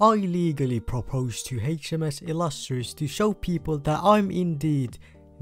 I legally proposed to HMS Illustrious to show people that I'm indeed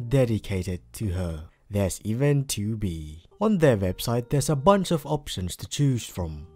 dedicated to her. There's even 2B. On their website there's a bunch of options to choose from.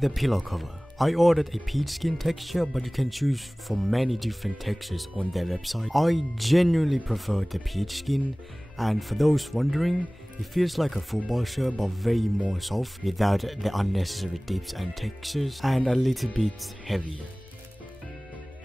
The pillow cover. I ordered a peach skin texture but you can choose from many different textures on their website. I genuinely prefer the peach skin and for those wondering, it feels like a football shirt but very more soft without the unnecessary dips and textures and a little bit heavier.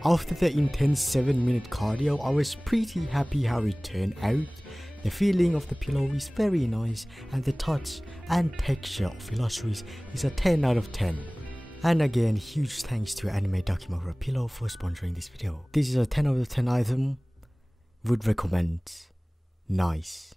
After the intense 7 minute cardio, I was pretty happy how it turned out. The feeling of the pillow is very nice and the touch and texture of Illustrious is a 10 out of 10. And again, huge thanks to Anime Dakimakura Pillow for sponsoring this video. This is a 10 out of 10 item. Would recommend. Nice.